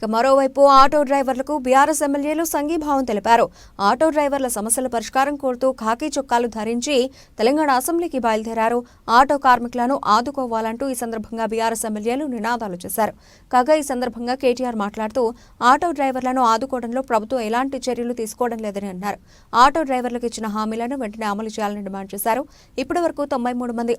ఇక మరోవైపు ఆటో డ్రైవర్లకు బీఆర్ఎస్ ఎమ్మెల్యేలు సంఘీభావం తెలిపారు. ఆటో డ్రైవర్ల సమస్యల పరిష్కారం కోరుతూ ఖాకీ చొక్కాలు ధరించి తెలంగాణ అసెంబ్లీకి బయలుదేరారు. ఆటో కార్మికులను ఆదుకోవాలంటూ ఈ సందర్భంగా బీఆర్ఎస్ ఎమ్మెల్యేలు నినాదాలు చేశారు. కాగా ఈ సందర్భంగా కేటీఆర్ మాట్లాడుతూ ఆటో డ్రైవర్లను ఆదుకోవడంలో ప్రభుత్వం ఎలాంటి చర్యలు తీసుకోవడం లేదని అన్నారు. ఆటో డ్రైవర్లకు ఇచ్చిన హామీలను వెంటనే అమలు చేయాలని డిమాండ్ చేశారు. ఇప్పటి వరకు తొంభై మూడు మంది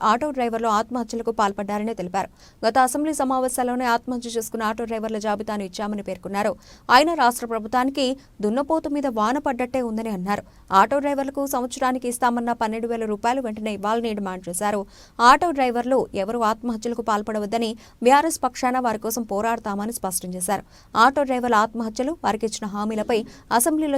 ఆటో డ్రైవర్లు ఆత్మహత్యలకు పాల్పడ్డారని తెలిపారు. గత అసెంబ్లీ సమావేశాల్లోనే ఆత్మహత్య చేసుకున్న ఆటో డ్రైవర్ల జాబితాను ఇచ్చామని పేర్కొన్నారు. ఆయన రాష్ట్ర ప్రభుత్వానికి దున్నపోతు మీద వాన పడ్డట్టే ఉందని అన్నారు. ఆటో డ్రైవర్లకు సంవత్సరానికి ఇస్తామన్న పన్నెండు వేల రూపాయలు వెంటనే ఇవ్వాలని డిమాండ్ చేశారు. ఆటో డ్రైవర్లు ఎవరు ఆత్మహత్యలకు పాల్పడవద్దని బీఆర్ఎస్ పక్షాన వారి కోసం పోరాడతామని స్పష్టం చేశారు. ఆటో డ్రైవర్ల ఆత్మహత్యలు వారికి ఇచ్చిన హామీలపై అసెంబ్లీలో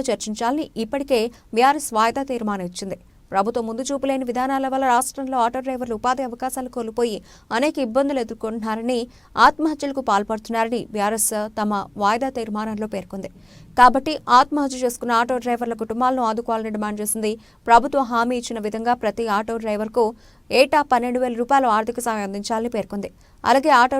చర్చించాలని ఇప్పటికే బీఆర్ఎస్ వాయిదా తీర్మానం ఇచ్చింది ప్రభుత్వం ముందు చూపులేని విధానాల వల్ల రాష్ట్రంలో ఆటో డ్రైవర్లు ఉపాధి అవకాశాలు కోల్పోయి అనేక ఇబ్బందులు ఎదుర్కొంటున్నారని ఆత్మహత్యలకు పాల్పడుతున్నారని బీఆర్ఎస్ తమ వాయిదా తీర్మానంలో పేర్కొంది. కాబట్టి ఆత్మహత్య చేసుకున్న ఆటో డ్రైవర్ల కుటుంబాలను ఆదుకోవాలని డిమాండ్ చేసింది. ప్రభుత్వం హామీ ఇచ్చిన విధంగా ప్రతి ఆటో డ్రైవర్కు ఏటా పన్నెండు వేల రూపాయలు ఆర్థిక సాయం అందించాలని పేర్కొంది. అలాగే ఆటో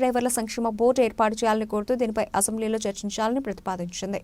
డ్రైవర్ల సంక్షేమ బోర్డు ఏర్పాటు చేయాలని కోరుతూ దీనిపై అసెంబ్లీలో చర్చించాలని ప్రతిపాదించింది.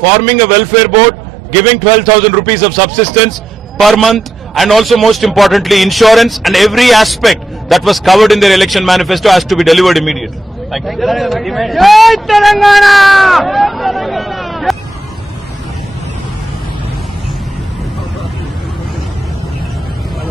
forming a welfare board, giving 12,000 rupees of subsistence per month, and also most importantly, insurance and every aspect that was covered in their election manifesto has to be delivered immediately. Thank you. Jai Telangana!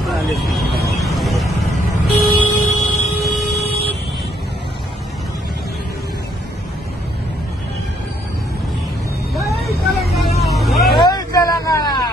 Thank you.